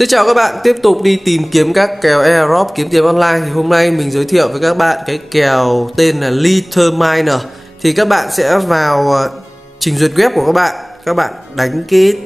Xin chào các bạn, tiếp tục đi tìm kiếm các kèo airdrop kiếm tiền online. Thì hôm nay mình giới thiệu với các bạn cái kèo tên là Little Miner. Thì các bạn sẽ vào ờ, trình duyệt web của các bạn. Các bạn đánh cái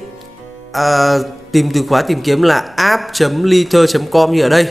uh, tìm từ khóa tìm kiếm là app.liter.com như ở đây.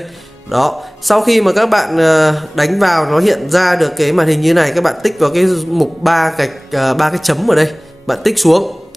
Đó sau khi mà các bạn uh, đánh vào nó hiện ra được cái màn hình như này các bạn tích vào cái mục ba gạch ba uh, cái chấm ở đây. Bạn tích xuống.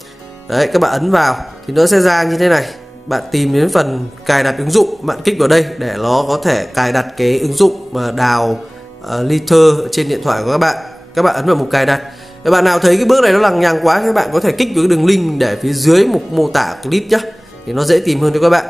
Đấy các bạn ấn vào thì nó sẽ ra như thế này bạn tìm đến phần cài đặt ứng dụng bạn kích vào đây để nó có thể cài đặt cái ứng dụng mà đào uh, liter trên điện thoại của các bạn. Các bạn ấn vào mục cài đặt. Các bạn nào thấy cái bước này nó lằng nhằng quá các bạn có thể kích vào cái đường link để phía dưới mục mô tả clip nhé thì nó dễ tìm hơn cho các bạn.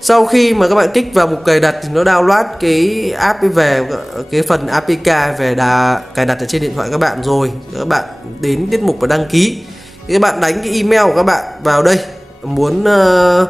Sau khi mà các bạn kích vào mục cài đặt thì nó download cái app về cái phần APK về đà cài đặt ở trên điện thoại các bạn rồi. Các bạn đến tiết mục và đăng ký. Thì các bạn đánh cái email của các bạn vào đây muốn uh,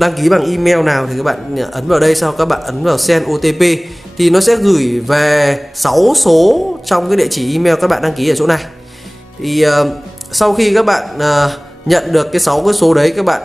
đăng ký bằng email nào thì các bạn ấn vào đây sau các bạn ấn vào send OTP thì nó sẽ gửi về 6 số trong cái địa chỉ email các bạn đăng ký ở chỗ này. Thì uh, sau khi các bạn uh, nhận được cái 6 cái số đấy các bạn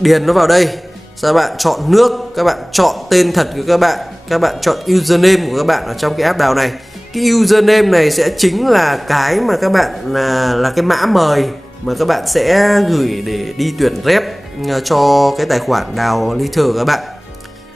điền nó vào đây. Sau bạn chọn nước các bạn chọn tên thật của các bạn các bạn chọn username của các bạn ở trong cái app đào này. Cái username này sẽ chính là cái mà các bạn là, là cái mã mời mà các bạn sẽ gửi để đi tuyển rep ờ, cho cái tài khoản đào liter thừa các bạn.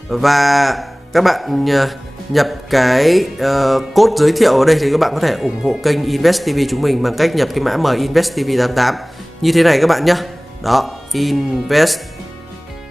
Và các bạn ờ, nhập cái uh, code giới thiệu ở đây thì các bạn có thể ủng hộ kênh Invest TV chúng mình bằng cách nhập cái mã mời Invest TV 88 như thế này các bạn nhé đó Invest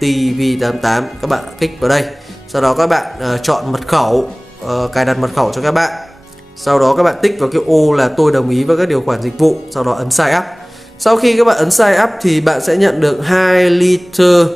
TV 88 các bạn kích vào đây. Sau đó các bạn uh, chọn mật khẩu uh, cài đặt mật khẩu cho các bạn. Sau đó các bạn tích vào cái ô là tôi đồng ý với các điều khoản dịch vụ. Sau đó ấn sign up sau khi các bạn ấn sign up thì bạn sẽ nhận được 2 liter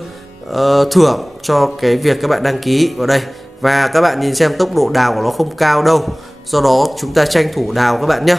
uh, thưởng cho cái việc các bạn đăng ký vào đây. Và các bạn nhìn xem tốc độ đào của nó không cao đâu. Do đó chúng ta tranh thủ đào các bạn nhé.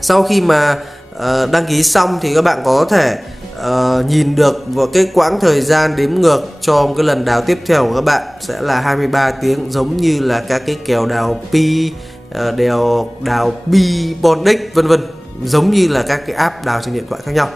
Sau khi mà uh, đăng ký xong thì các bạn có thể uh, nhìn được vào cái quãng thời gian đếm ngược cho một cái lần đào tiếp theo của các bạn sẽ là 23 tiếng giống như là các cái kèo đào pi uh, đèo đào pi bondex vân vân giống như là các cái app đào trên điện thoại khác nhau.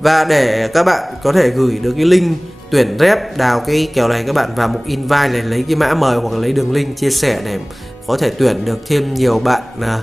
Và để các bạn có thể gửi được cái link tuyển rep, đào cái kèo này các bạn vào mục invite này, lấy cái mã mời hoặc là lấy đường link chia sẻ để có thể tuyển được thêm nhiều bạn à,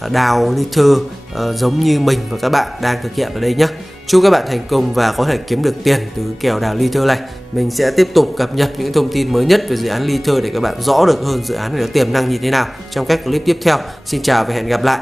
à, đào liter ờ, giống như mình và các bạn đang thực hiện ở đây nhé. Chúc các bạn thành công và có thể kiếm được tiền từ kèo đào liter này. Mình sẽ tiếp tục cập nhật những thông tin mới nhất về dự án liter để các bạn rõ được hơn dự án này có tiềm năng như thế nào trong các clip tiếp theo. Xin chào và hẹn gặp lại.